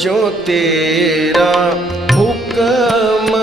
ਜੋ ਤੇਰਾ ਹੁਕਮ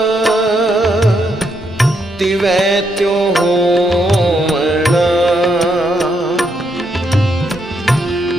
ਤਿਵੈ ਤਿਉ ਹੋਵਣਾ।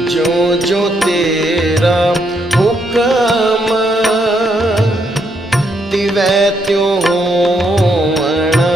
ਜੋ ਜੋ ਤੇਰਾ ਹੁਕਮ ਤਿਵੈ ਤਿਉ ਹੋਵਣਾ।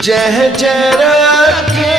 ਜਹ ਜਹ ਰਖੇ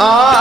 ਆਪ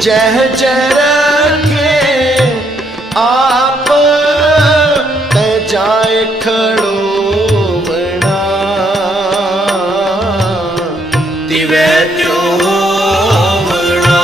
ਜਹ ਜਹ ਰਖੇ ਆਪ ਤੇ ਜਾਏ ਖੜੋ ਬਣਾ ਤਿਵੈ ਤਿਉ ਹੋਵਣਾ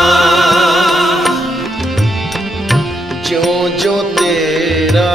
ਜੋ ਜੋ ਤੇਰਾ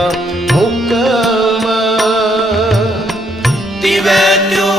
ਹੁਕਮ ਤਿਵੈ ਤਿਉ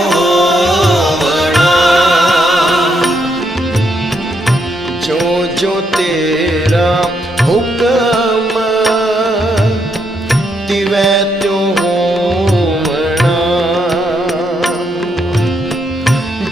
ਤਿਵੈ ਤਿਉ ਹੋਵਣਾ।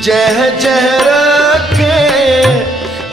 ਜਹ ਜਹ ਰਖੇ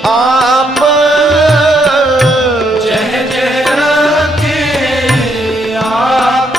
ਆਪ। ਜਹ ਜਹ ਰੱਖੇ ਆਪ।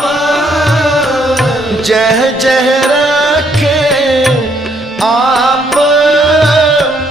ਜਹ ਜਹ ਰਖੇ ਆਪ।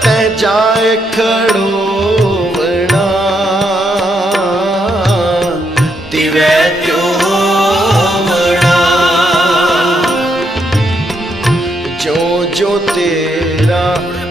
ਤੈ ਜਾਏ ਖੜੋਵਣਾ ਜੋ ਤੇਰਾ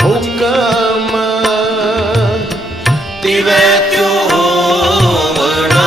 ਹੁਕਮ ਤਿਵੈ ਤਿਉ ਹੋਵਣਾ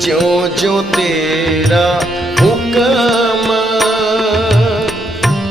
ਜੋ ਜੋ ਤੇਰਾ ਹੁਕਮ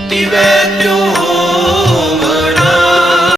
ਤਿਵੈ ਤਿਉ